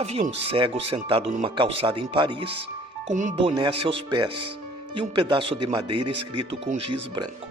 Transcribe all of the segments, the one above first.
Havia um cego sentado numa calçada em Paris, com um boné a seus pés e um pedaço de madeira escrito com giz branco.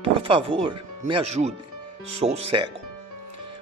Por favor, me ajude, sou cego.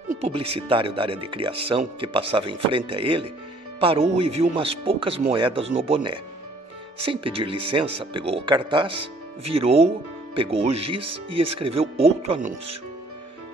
Um publicitário da área de criação, que passava em frente a ele, parou e viu umas poucas moedas no boné. Sem pedir licença, pegou o cartaz, virou-o, pegou o giz e escreveu outro anúncio.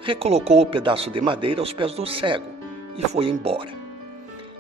Recolocou o pedaço de madeira aos pés do cego e foi embora.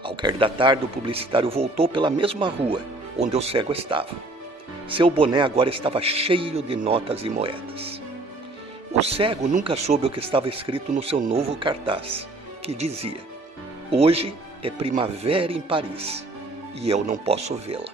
Ao cair da tarde, o publicitário voltou pela mesma rua onde o cego estava. Seu boné agora estava cheio de notas e moedas. O cego nunca soube o que estava escrito no seu novo cartaz, que dizia: Hoje é primavera em Paris e eu não posso vê-la.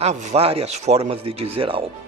Há várias formas de dizer algo,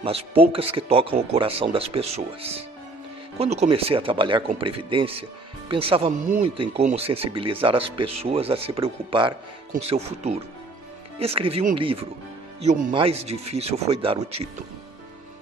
mas poucas que tocam o coração das pessoas. Quando comecei a trabalhar com previdência, pensava muito em como sensibilizar as pessoas a se preocupar com seu futuro. Escrevi um livro e o mais difícil foi dar o título.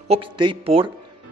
Optei por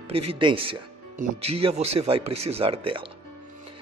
Previdência. Um dia você vai precisar dela.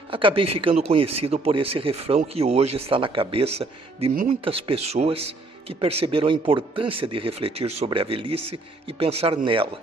Acabei ficando conhecido por esse refrão que hoje está na cabeça de muitas pessoas que perceberam a importância de refletir sobre a velhice e pensar nela,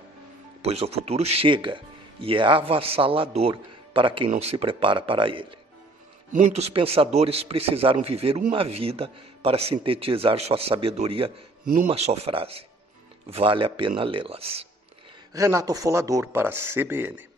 pois o futuro chega e é avassalador para quem não se prepara para ele. Muitos pensadores precisaram viver uma vida para sintetizar sua sabedoria numa só frase. Vale a pena lê-las. Renato Folador para a CBN.